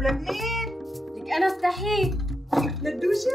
طب لمين؟ لك أنا استحيت للدوشة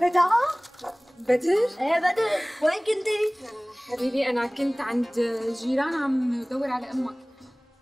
بدعة؟ بدر؟ إيه بدر، وين كنتي؟ حبيبي أنا كنت عند جيران عم دور على أمك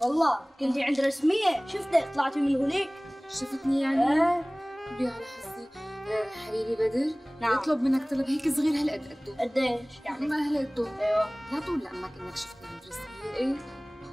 والله كنتي عند رسمية، شفتك طلعتي من هوليك شفتني يعني؟ إيه قولي على حظي. آه، حبيبي بدر نعم. اطلب منك طلب هيك صغير هالقد قده قديش يعني؟ ما هالقده أيوه. لا تقول لأمك إنك شفتني عند رسمية إيه؟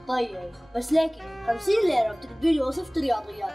طيب بس ليكي 50 ليرة بتكتبي لي وصفة رياضيات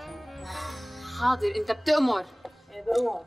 حاضر أنت بتأمر. إيه بأمر.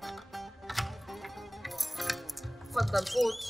تفضل فوت.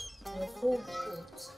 فوت فوت.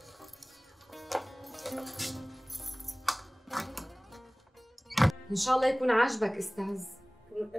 إن شاء الله يكون عاجبك أستاذ.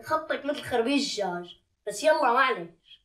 خطك مثل خربيش الدجاج. بس يلا معلش.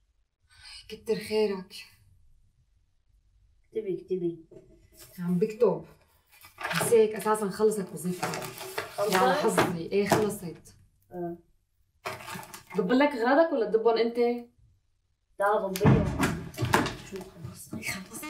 كتر خيرك. اكتبي اكتبي. عم بكتب. بس هيك أساسا خلصت وظيفتك يا على حظي. إيه خلصت. دب لك غراضك ولا تدبهم أنت؟ لا ضبيه شو خلص خلص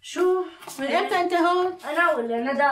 شو؟ من إمتى أنت هون؟ أنا ولا ندى؟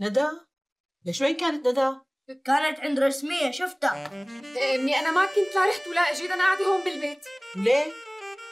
ندى؟ ليش وين كانت ندى؟ كانت عند رسمية شفتها. امي أنا ما كنت لا رحت ولا أجيت أنا قاعدة هون بالبيت. ليه؟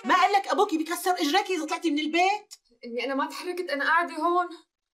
ما قال لك ابوكي بكسر اجرك إذا طلعتي من البيت؟ امي أنا ما تحركت أنا قاعدة هون.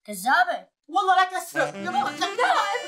كذابة والله لا كسره يا بابا لا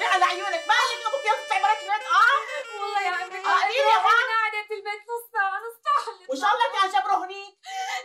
لا على عيونك. ما قال لك أبوك يلا تطلعي برات البيت؟ آه. والله يا امي قليل يا أنا قاعدة بالبيت نص ساعه نص ساعه وإن شاء الله كان جبره هنيك.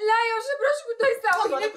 لا يا شبرا شو بده يساوي؟ لك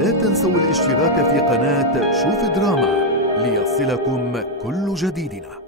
لا تنسوا الاشتراك في قناة شوف دراما ليصلكم كل جديدنا.